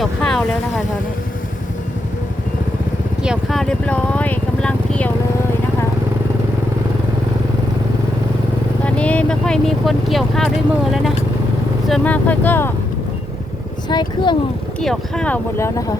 กี่ยวข้าวแล้วนะคะแถวนี้ เกี่ยวข้าวเรียบร้อยกำลังเกี่ยวเลยนะคะ ตอนนี้ไม่ค่อยมีคนเกี่ยวข้าวด้วยมือแล้วนะส่วนมากค่อยก็ใช้เครื่องเกี่ยวข้าวหมดแล้วนะคะ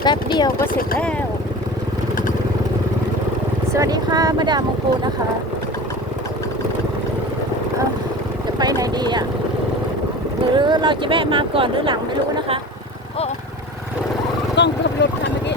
แป๊บเดียวก็เสร็จแล้ว สวัสดีค่ะมาดามมงคูนะคะจะไปไหนดีอะ หรือเราจะแวะมาก่อนหรือหลังไม่รู้นะคะโอ้กล้องเกือบหลุดค่ะเมื่อกี้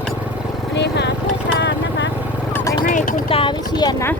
นี่ค่ะถ้วยชามนะคะ ไปให้คุณตาวิเชียนนะ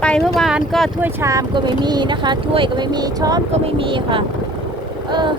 ไปเมื่อวานก็ถ้วยชามก็ไม่มีนะคะถ้วยก็ไม่มีช้อนก็ไม่มีค่ะ เออ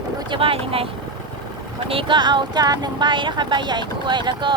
ไม่รู้จะว่ายังไง วันนี้ก็เอาจานหนึ่งใบนะคะ ใบใหญ่ด้วยแล้วก็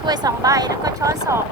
ถ้วยสองใบแล้วก็ช้อนสอง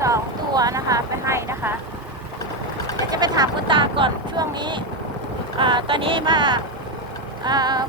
สองตัวนะคะ ไปให้นะคะเดี๋ยวจะไปถามคุณตาก่อนช่วงนี้ ตอนนี้มา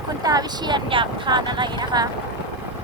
คุณตาวิเชียนอยากทานอะไรนะคะ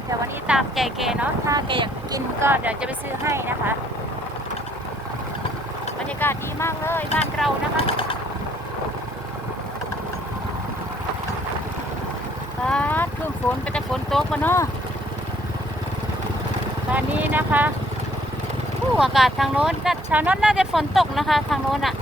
แต่วันนี้ตามใจแกเนาะถ้าแกอยากกินก็เดี๋ยวจะไปซื้อให้นะคะ บรรยากาศดีมากเลยบ้านเรานะคะฟ้าครึ้มฝนไปแต่ฝนตกมาเนาะตอนนี้นะคะผู้อากาศทางโน้นน่าชาวโน้นน่าจะฝนตกนะคะ ทางโน้นอะ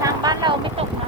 ทางบ้านเราไม่ตกนะ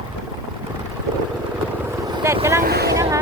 แดดกำลังดีนะคะ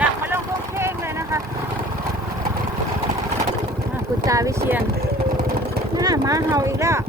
ดักมาลงพวกเพลงเลยนะคะอะคุณตาวิเชียนน่ามาเห่าอีกแล้วอะ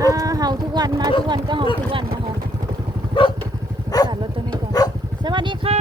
อ่าเห่าทุกวันมาทุกวันก็เห่าทุกวันนะคะตัดรถตัวนี้ก่อน สวัสดีค่ะ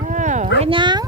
เออเห็นยัง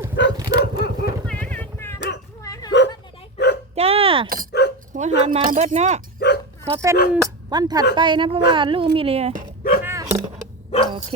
จ้า หัวหารมา เบิดเนาะขอเป็นวันถัดไปนะ เพราะว่าลูกมีเลยโอเค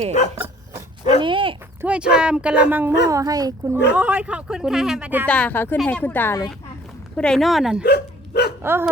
อันนี้ถ้วยชามกะละมังหม้อให้คุณโอ้ยขอบคุณคุณค่ะแฮมมาคุณดามตาค่ะขึ้นให้คุณตาเลยค่ะผู้ใดนอนนั่นโอ้โห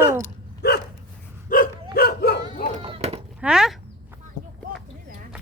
ฮะ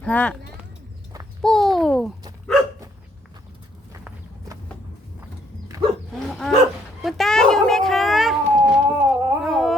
ฮะปูเอาเอาคุณตาอยู่ไหมคะโอ้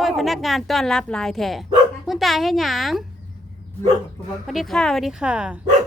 ยพนักงานต้อนรับหลายแท้คุณตาให้หยังสวัสดีค่ะสวัสดีค่ะ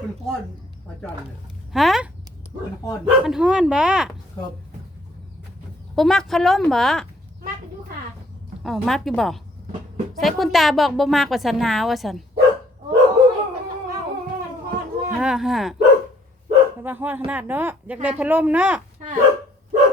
เป็นห้อนอาจารย์เนี่ยฮะเป็นห้อนมันฮ้อนบ่ครับบ่มักพัดลมบ่มากกันดูค่ะ อ๋อมักอยู่บ่ใส่คุณตาบอกบ่มักว่าสันหนาวว่าสันโอ้ยมันจะเข้ามันทอนทอนฮ่าฮ่าเพราะว่าฮ้อนขนาดเนาะอยากได้พัดลมเนาะค่ะ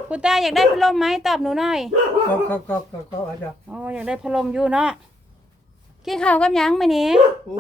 คุณตาอยากได้พัดลมไหมตอบหนูหน่อย ครับครับครับครับครับอาจารย์อ๋ออยากได้พัดลมอยู่เนาะกินข้าวกับหยังมื้อนี้โอ้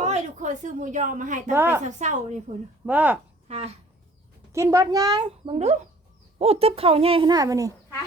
โอ้ยทุกคนซื้อหมูยอมาให้ตอนบ้าไปเศร้าๆนี่พุ่นบ่ค่ะกินเบิดยังเบิ่งดูโอ้ตึบข้าวใหญ่ขนาดบัดนี้ค่ะ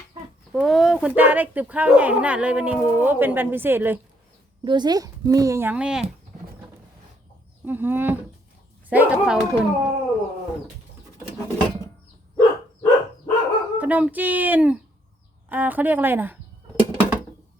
โอ้คุณตาได้ตึบข้าวใหญ่ขนาดเลยวันนี้โหเป็นวันพิเศษเลย ดูสิมีอหย่างแน่อือหือใส่กระเพราคุณขนมจีน อ่าเขาเรียกอะไรนะ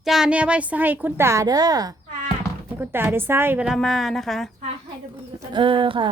จานเนี่ยไว้ใส่คุณตาเด้อค่ะให้คุณตาได้ใส่เวลามานะคะ ค่ะให้ดูบุญกุศลเออค่ะ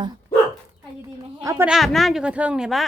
ให้อยู่ดีไม่แห้งเอาเพิ่นอาบน้ำอยู่กระเทิงเนี่ยบะ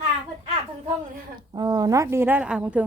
ค่ะเพิ่นอาบทั้งท่องเลยค่ะอ๋อเนาะดีแล้วอาบกระเทิง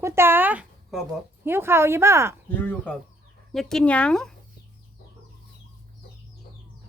คุณตาครับครับหิวข้าวอยู่บ่อยู่อยู่ครับอยากกินหยัง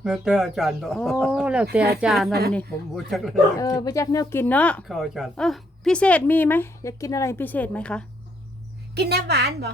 แล้วแต่อาจารย์เนาะโอ้แล้วแต่อาจารย์วันนี้ ผมบูชักเลยเออไปจักแนวกินเนาะข้าวอาจารย์เออพิเศษมีไหมอยากกินอะไรพิเศษไหมคะกินน้ำหวานบ่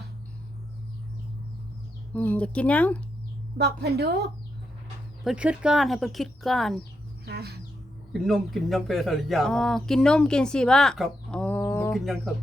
อืมอยากกินหยังบอกเพิ่นดูเพิ่นคิดก่อนให้เพิ่นคิดก่อนค่ะกินนมกินยังเป็นสารยาอ๋อครับกินนมกินสิบ่ครับอ๋อบ่กินยังครับ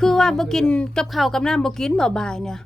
คือว่าบ่กินกับข้าวกับน้ำบ่กินบ่บ่ายเนี่ย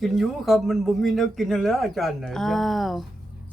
กินอยู่ครับมันบ่มีแนวกินนั่นแหล้วอาจารย์น่ะอ้าว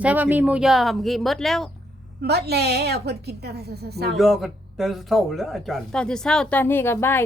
ใช่ว่ามีหมูยอค่ะเมื่อกี้เบิดแล้วหมดแล้วเพิ่นกินแต่เศหมูร้ายอก็แต่เท่าแล้วอาจารย์ ตอนที่เช้าตอนนี้ก็บ่าย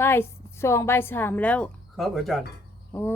บ่ายสองบ่ายสามแล้ว ครับอาจารย์ โอ้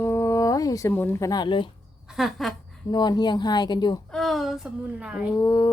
ยสมุนขนาดเลย ๆนอนเฮียงหายกันอยู่เออ สมุนไพรโอ้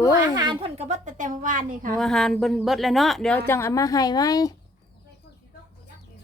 หัวยอาหารเพิ่นก็เบิดแต่แต่เมื่อวานนี่ค่ะ หัวอาหารเบิดเบิดแล้วเนาะเดี๋ยวจังเอามาให้ไหม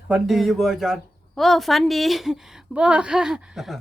ฟันดีอยู่บ่อาจารย์ โอ้ฟันดี บ่ค่ะ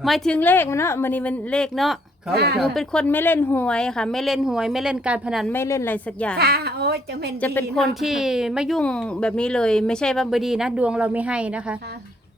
หมายถึงเลขมันเนาะมันนี่เป็นเลขเนาะ ครับอาหจานูรย์เป็นคนไม่เล่นหวยค่ะ ไม่เล่นหวยไม่เล่นการพนันไม่เล่นอะไรสักอย่าง ค่ะโอ้ยจะเป็นจะเป็นดีคนเาะที่ไม่ยุ่งแบบนี้เลย ไม่ใช่ว่าบดีนะดวงเราไม่ให้นะคะ ค่ะ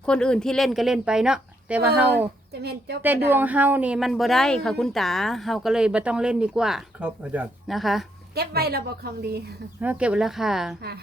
คนอื่นที่เล่นก็เล่นไปเนาะแต่ว่าเฮาออจะเป็นจบแต่ดวงเฮานี่มันบ่ได้ค่ะคุณตาเฮาก็เลยบ่ต้องเล่นดีกว่าครับอาจารย์นะคะเก็บไว้ระบบของดีเออเก็บไว้แล้วค่ะค่ะ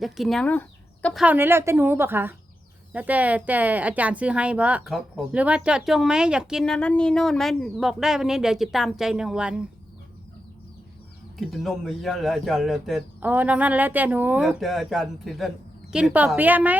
อยากกินหยังเนาะกับข้าวนี่แล้วแต่หนูบ่ค่ะ แล้วแต่แต่อาจารย์ซื้อให้บ่ครับผมหรือว่าเจาะจงไหมอยากกินอันนั้นนี่โน่นไหมบอกได้วันนี้เดี๋ยวจะตามใจหนึ่งวัน กินแต่นมไม่ยาแล้วอาจารย์แล้วแต่อ๋อดังนั้นแล้วแต่หนู แล้วแต่อาจารย์ที่นั่นกินปอเปี๊ยะไหม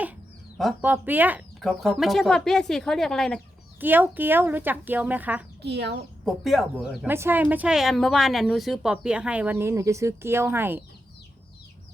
ฮะปอเปี๊ยะครับครับไม่ใช่คปรัอบเปี๊ยะสิเขาเรียกอะไรนะเกี๊ยวเกี๊ยวรู้จักเกี๊ยวไหมคะเกี๊ยวปอเปี๊ยะบ่อาจารย์ไม่ใช่ไม่ใช่อันเมื่อวานเนี่ยหนูซื้อปอเปี๊ยะให้วันนี้หนูจะซื้อเกี๊ยวให้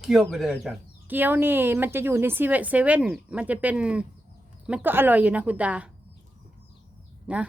เคี่ยวไปเลยอาจารย์ เกี๊ยวนี่ มันจะอยู่ในเซเว่นเซเว่นมันจะเป็น มันก็อร่อยอยู่นะคุณตา นะ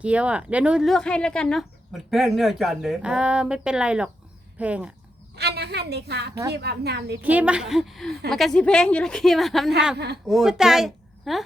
เกี๊ยวอะ เดี๋ยวหนูเลือกให้แล้วกันเนาะ มันแพงเนี่ยอาจารย์เด้เออไม่เป็นไรหรอก แพงอะ อันอาหารเลยค่ะฮะครีมอาบน้ำเลยครีมอะมันก็สิแพงอยู่ละครีมอาบน้ำโอ้คุณแพตางฮะ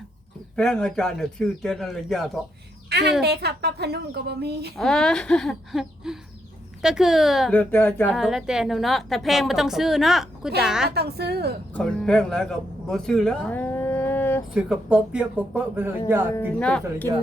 แพงอาจารย์เนี่ยชื่อเต้นอะไรยาเถาะอาหารเลยค่ะปลาพนุ่มก็บ่มี เออ ก็คือแล้วแต่อาจารย์เออต้องแล้วแต่หนูเนาะแต่แพงมันต้องซื้อเนาะคุณตาแพงก็ต้องซื้อ เขาแพงแล้วก็บ่ซื้อแล้ว เออ ซื้อกับปอเปี๊ยะปอเปอะไปสลายากินเนาะไปสลากิน ยา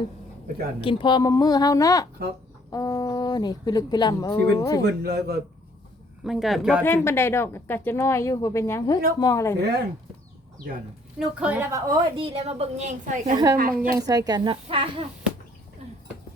อาจารย์กินพอมามือเฮาเนาะครับเออนี่พิลึกพิลำโอ้ชีวิตชีวิยตเลยก็มันก็อาบ่จารย์แพงปานใดดอกก็จะน้อยอยู่บ่เป็นหยังเฮ้ยมองอะไรแพเนี่ยงอาจารย์หนูเคยแล้วว่าโอ้ยดีแล้วมาเบิ่งแย่งซอยกันเออค่ะมึงแย่งซอยกันเนาะค่ะ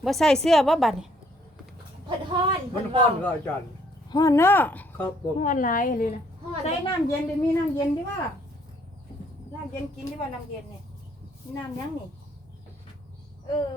บ่ใส่เสื้อบ่บัดนี่ เพิ่นฮ้อนมัเพิ่นนร้ร้ออนนแล้วอาจารย์ฮ้อนเนาะครับผมฮ้อนหลายเลยนะฮ้อนใส่น้ำเย็นเดี๋ยวมีน้ำเย็นดีว่าน้ำเย็นกินดีว่าน้ำเย็นนี่น้ำยังนี่ เออ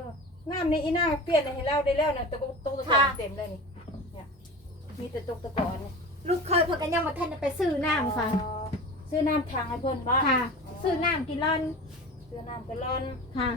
น้ำนี่อีน่าเปลี่ยนให้เราได้แล้วนะตะกุกตะกุกตะกอนเต็มเลยนี่เนี่ยมีแต่ตกตะกอนเนี่ยลูกเคยเพิ่นก็ยังบ่ทันได้ไปซื้อน้ำค่ะอ๋อซื้อน้ำทางให้เพิ่นบ่ค่ะ ซื้อน้ำกินร้อน ซื้อน้ำกะลอนค่ะ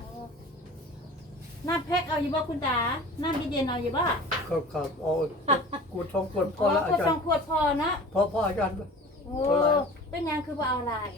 น้ำแพ็คเอาอยู่บ่คุณตา น้ำเย็นๆเอาอยู่บ่ครับครับเอากูท้องคนพพออแล้วขอาวดจารสองย์ขวดพอนะพอพออาจารย์ โอ้พอแล้วเป็นหยังคือบ่เอาหลาย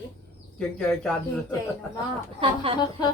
เกรงใจอาจารย์จริงใจเนาะ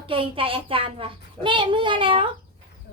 เกรงใจอาจารย์ว่ะแม่เมื่อแล้วเอ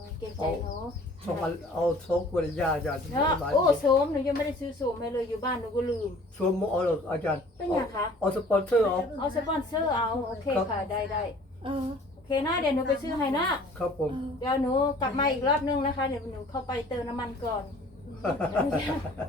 อเก่งใจเนาะสองอันเอาสองกวนยาอาจารย์เนาะสบายโอ้โสมหนูยังไม่ได้ซื้อโสมให้เลยอยู่บ้านหนูก็ลืมชวนหมอเอาหรอกอาจารย์เป็นไงคะ เอาสปอนเซอร์เอาเอาสปอนเซอร์เอาโอเคครับค่ะได้ได้เออโอ เคนะเดี๋ยวหนูไปซื้อให้นะครับผม เดี๋ยวหนูกลับมาอีกรอบนึงนะคะ เดี๋ยวหนูเข้าไปเติมน้ำมันก่อน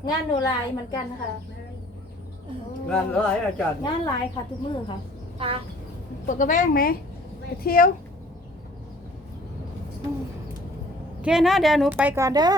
งานหนูหลายเหมือนกันค่ะ งานร้ายอาจารย์ งานหลายค่ะทุกมื้อค่ะค่ะเปิดกระแบงไหมไปเที่ยวอืมโอเคนะเดี๋ยวหนูไปก่อนเด้อ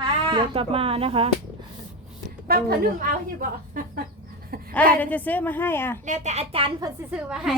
ค่ะเดี๋ยวกลับมานะคะปลาพนุ่มเอาอยู่บ่อะเดี๋ยวจะซื้อมาให้อะ แล้วแต่อาจารย์เพิ่นสิซื้อมาให้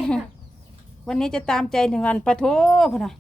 วันนี้จะตามใจหนึ่งวันปะโถพะนะ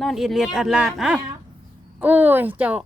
นอนอีเลียดอัดลาดอะโอ้ยเจาะ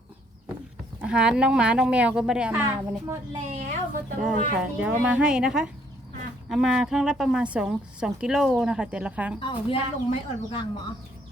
อาหารน้องหมาน้องแมวก็ไม่ได้เอาค่ะมาวันนี้หมดแล้วหมดแต่ได้เมื่อวานค่ะนี้เดี๋ยวเอามาให้นะคะค่ะเอามาครั้งละประมาณสองสองกิโลนะคะ แต่ละครั้งเอาเฮียลงไม่อ่อนกลางหมอ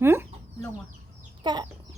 หึลงอะก็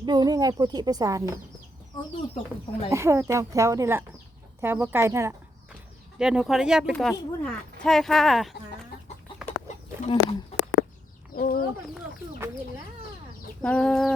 ดูนี่ไงโพธิประสานนี่โอ้ดูตกตรงไหนเออแถวแถวนี่แหละแถวบกไกลนั่นแหละเดี๋ยวหนูขออนุญาตไปก่อนที่พุทธะใช่ค่ะ ค่ะอืมเอเอออมันเมื่อคือบ่เห็นแล้วเออ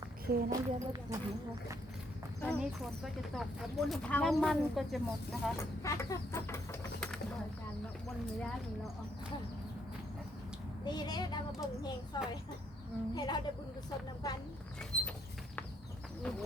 โอเคนะเดี๋ยวเราจะทำนะคะตอนนี้ฝนก็จะตกบนเท้าน้ำมันก็จะหมดนะคะอาจารย์บนระยะนี้เราเอาดีเลยเรามาเบิ่งเฮงซอยให้เราได้บุญกุศลนำกันโอ้โห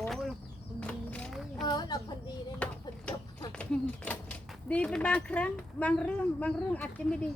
เออเราคนดีได้เนาะคนจบดีเป็นบางครั้งบางเรื่องบางเรื่องอาจจะไม่ดี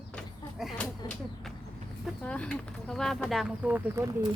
เพราะว่าพระดาของครูเป็นคนดี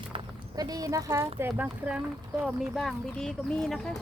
ก็ดีนะคะ แต่บางครั้งก็มีบ้างไม่ดีก็มีนะคะ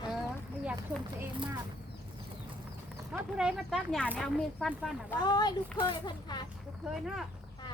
เออไม่อยากชมตัวเองมากเพราะผู้ใดมาตัดหญ้าเนี่ยเอามีดฟันฟันอะว่าโอ้ยลูกเคยเพิ่นค่ะลูกเคยเนาะค่ะ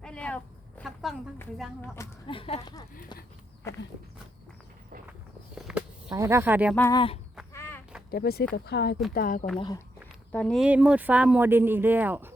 ไปแล้วทับกล้องทั้งไปดังแล้วไปแล้วค่ะเดี๋ยวมาค่ะเดี๋ยวไปซื้อกับข้าวให้คุณตาก่อนนะคะ ตอนนี้มืดฟ้ามัวดินอีกแล้วตกแล้ว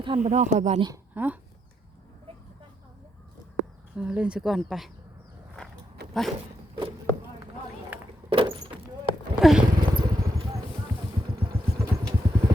โอ้ท่านบ้านนอกคอยบานนี่ฮะเออเล่นซะก่อนไป ไป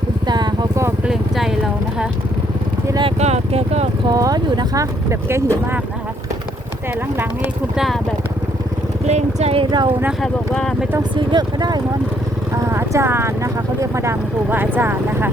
คุณตาเขาก็เกรงใจเรานะคะ ที่แรกก็แกก็ขออยู่นะคะ แบบแกหิวมากนะคะ แต่หลังๆนี่คุณตาแบบเกรงใจเรานะคะ บอกว่าไม่ต้องซื้อเยอะก็ได้เนอะอ่าอาจารย์นะคะเขาเรียกมาดามครูว่าอาจารย์นะคะ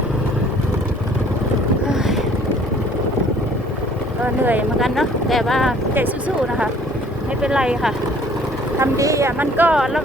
ก็เหนื่อยเหมือนกันเนาะแต่ว่าใจสู้ๆนะคะ ไม่เป็นไรค่ะทำดีอะมันก็แล้ว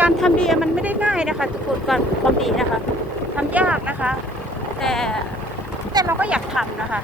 การทำดีมันไม่ได้ง่ายนะคะ ทุกคนการความดีนะคะทำยากนะคะ แต่แต่เราก็อยากทำนะคะ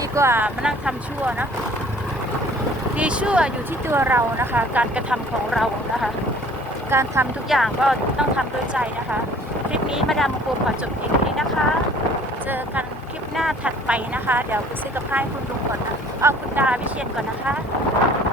ดีกว่ามานั่งทำชั่วนะดีชั่วอยู่ที่ตัวเรานะคะ การกระทำของเรานะคะ การทำทุกอย่างก็ต้องทำด้วยใจนะคะ คลิปนี้มาดามมงคลขอจบเพียงเท่นี้นะคะ เจอกันคลิปหน้าถัดไปนะคะ เดี๋ยวไปซื้อกับข้าวคุณลุงก่อนนะเอาคุณดาวิเชียนก่อนนะคะ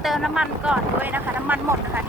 เติมน้ำมันก่อนด้วยนะคะ น้ำมันหมดนะคะ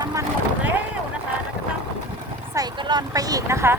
น้ำมันหมดแล้วนะคะแล้วก็ต้องใส่กระลอนไปอีกนะคะ